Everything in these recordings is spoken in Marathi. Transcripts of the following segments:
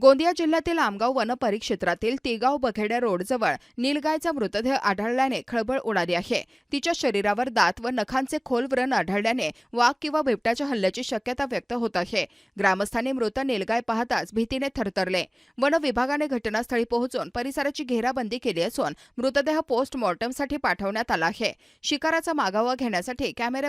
गोंदिया जिल्ह्यातील आमगाव वन परिक्षेत्रातील तिगाव बघेड्या रोडजवळ नीलगायचा मृतदेह आढळल्याने खळबळ उडाली आहे. तिच्या शरीरावर दात व नखांचे खोल व्रण आढळल्याने वाघ किंवा बिबट्याच्या हल्ल्याची शक्यता व्यक्त होत आहे. ग्रामस्थांनी मृत नीलगाय पाहताच भीतीने थरथरले. वन विभागाने घटनास्थळी पोहोचून परिसराची घेराबंदी केली असून मृतदेह पोस्टमॉर्टमसाठी पाठवण्यात आला आहे. शिकाराचा मागावा घेण्यासाठी कॅमेरे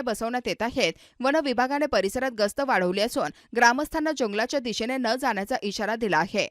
बसवण्यात येत आहेत. वन विभागाने परिसरात गस्त वाढवली असून ग्रामस्थांना जंगलाच्या दिशेने न जाण्याचा इशारा दिला आहे.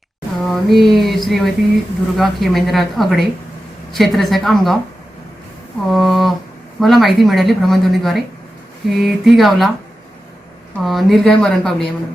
मी श्रीमती दुर्गा खेमेंद्रनाथ अगडे क्षेत्रसक आमगाव. मला माहिती मिळाली भ्रमणध्वनीद्वारे की ती गावला नीलगाय मरण पावली आहे म्हणून.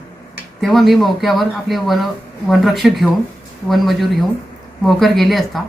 तेव्हा मी मौक्यावर आपले वन वनरक्षक घेऊन वनमजूर घेऊन मोकर गेले असता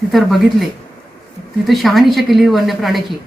तिथं बघितले. तिथं शहानिशा केली वन्य प्राण्याची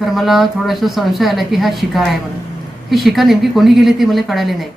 तर मला थोडंसं संशय आला की हा शिकार आहे म्हणून. ही शिकार नेमकी कोणी गेली ते मला कळाले नाही.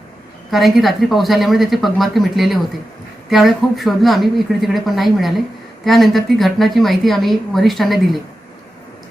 कारण की रात्री पाऊस आल्यामुळे त्याचे पगमार्क मिटलेले होते. त्यामुळे खूप शोधलं आम्ही इकडे तिकडे पण नाही मिळाले. त्यानंतर ती घटनाची माहिती आम्ही वरिष्ठांना दिली.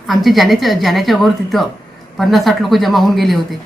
आमचे जाण्याच्या जाण्याच्या वर तिथं पन्नास साठ लोक जमा होऊन गेले होते.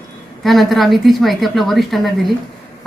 त्यानंतर आम्ही तीच माहिती आपल्या वरिष्ठांना दिली.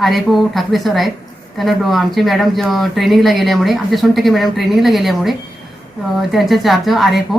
R F O Thakare sir आहेत. त्यांना डो आमचे मॅडम ज ट्रेनिंगला गेल्यामुळे आमचे सोनटके मॅडम ट्रेनिंगला गेल्यामुळे अ, त्यांचा charge R F O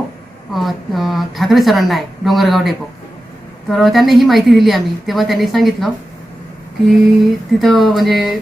Thakare सरांना आहे डोंगरगाव डेपो. तर त्यांनी ही माहिती दिली आम्ही. तेव्हा त्यांनी सांगितलं की तिथं म्हणजे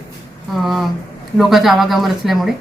लोकांचा आवागमन असल्यामुळे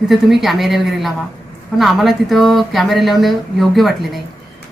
तिथे तुम्ही कॅमेरे वगैरे लावा. पण आम्हाला तिथं कॅमेरे लावणं योग्य वाटले नाही.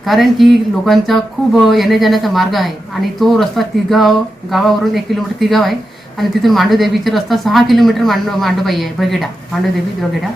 कारण की लोकांचा खूप येण्या जाण्याचा मार्ग आहे. आणि तो रस्ता तिगाव गावावरून एक किलोमीटर तिगाव आहे. आणि तिथून मांडूदेवीचा रस्ता सहा किलोमीटर मांड मांडोबाई आहे बगेडा मांडूदेवी बगेडा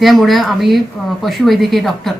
त्यामुळे आम्ही पशुवैद्यकीय डॉक्टर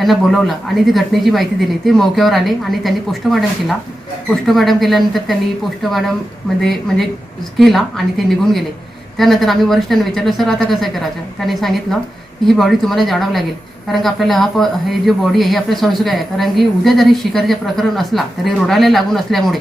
त्यांना बोलवलं आणि ती घटनेची माहिती दिली. ते मौक्यावर आले आणि त्यांनी पोस्टमार्टम केला. पोस्टमार्टम केल्यानंतर त्यांनी पोस्टमार्टममध्ये म्हणजे केला आणि ते निघून गेले. त्यानंतर आम्ही वरिष्ठांना विचारलं सर आता कसं करायचं? त्यांनी सांगितलं की ही बॉडी तुम्हाला जाळावं लागेल. कारण की आपल्याला हा प हे जे बॉडी आहे हे आपल्या संसर्ग आहे. कारण की उद्या जरी शिकारीचा प्रकरण असला तरी रोडाला लागून असल्यामुळे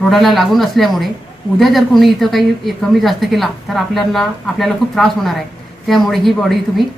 रोडाला लागून असल्यामुळे उद्या जर कोणी इथं काही कमी जास्त केला तर आपल्याला आपल्याला खूप त्रास होणार आहे. त्यामुळे ही बॉडी तुम्ही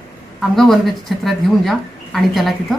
आमगाव वन क्षेत्रात घेऊन जा. आणि त्याला तिथं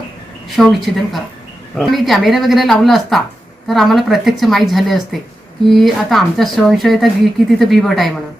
शवविच्छेदन करा. मी कॅमेरे वगैरे लावला असता तर आम्हाला प्रत्यक्ष माहीत झाले असते की आता आमचा संशय तर की तिथं बिबट आहे म्हणून.